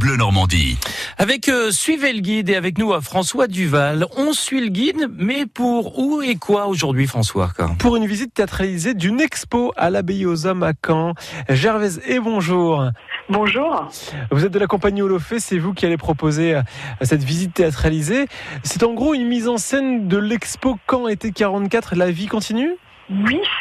Bleu Normandie. Avec euh, Suivez le guide et avec nous à François Duval. On suit le guide, mais pour où et quoi aujourd'hui François Pour une visite théâtralisée d'une expo à l'abbaye aux hommes à Caen. Gervaise et bonjour. Bonjour. Vous êtes de la compagnie Holofé, c'est vous qui allez proposer euh, cette visite théâtralisée. C'est en gros une mise en scène de l'expo Caen été 44, la vie continue? Oui,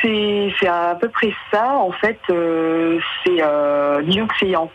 c'est à peu près ça. En fait, euh, c'est euh, disons que c'est en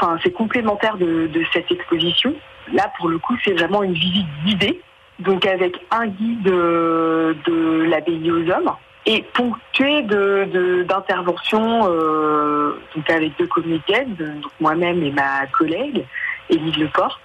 enfin c'est complémentaire de, cette exposition. Là, pour le coup, c'est vraiment une visite guidée, donc avec un guide de, de l'abbaye aux hommes et ponctué de d'interventions euh, donc avec deux comédiennes, donc moi-même et ma collègue Élise Leport.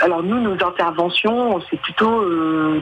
Alors nous, nos interventions, c'est plutôt euh,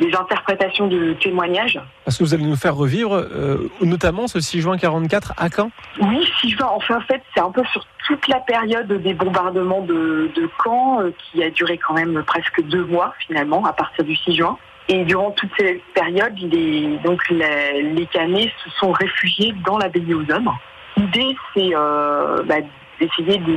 des interprétations de témoignages. Parce que vous allez nous faire revivre, euh, notamment ce 6 juin 44 à Caen Oui, 6 juin. Enfin, en fait, c'est un peu sur toute la période des bombardements de, de Caen, euh, qui a duré quand même presque deux mois, finalement, à partir du 6 juin. Et durant toute cette période, les, donc les, les Canets se sont réfugiés dans l'abbaye aux hommes. L'idée, c'est euh, bah, d'essayer de,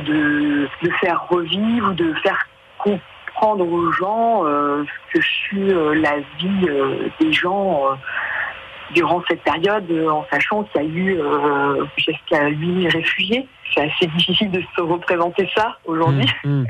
de, de, faire revivre, de faire aux gens euh, ce que fut euh, la vie euh, des gens durant cette période, en sachant qu'il y a eu jusqu'à 8000 réfugiés. C'est assez difficile de se représenter ça aujourd'hui. Mmh, mmh.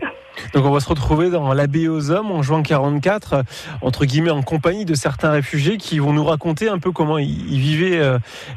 Donc on va se retrouver dans l'abbaye aux hommes en juin 44, entre guillemets en compagnie de certains réfugiés qui vont nous raconter un peu comment ils, vivaient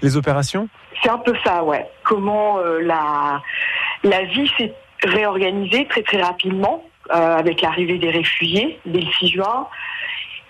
les opérations. C'est un peu ça, ouais. Comment la, la vie s'est réorganisée très très rapidement euh, avec l'arrivée des réfugiés dès le 6 juin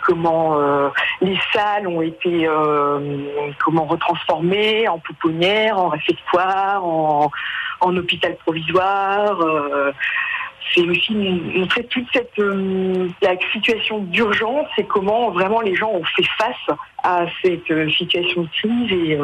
comment euh, les salles ont été euh, comment retransformées en pouponnières, en réfectoire, en, hôpital provisoire. c'est aussi toute cette situation d'urgence et comment vraiment les gens ont fait face à cette situation de crise et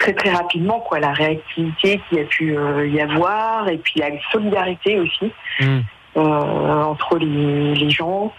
très très rapidement quoi la réactivité qu'il y a pu euh, y avoir et puis la solidarité aussi hmm. euh, entre les, gens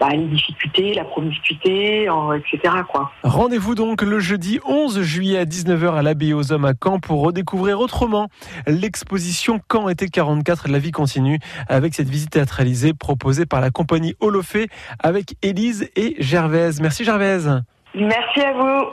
bah, les difficultés, la promiscuité, etc. Quoi. Rendez-vous donc le jeudi 11 juillet à 19h à l'abbaye aux hommes à Caen pour redécouvrir autrement l'exposition Caen été 44, la vie continue, avec cette visite théâtralisée proposée par la compagnie Holofé avec Élise et Gervaise. Merci Gervaise. Merci à vous.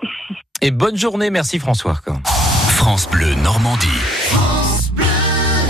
Et bonne journée, merci François. France Bleu Normandie.